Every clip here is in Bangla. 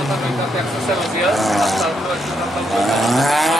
esattamente a terza, se la si è alzata, dove è stata la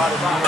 Wow.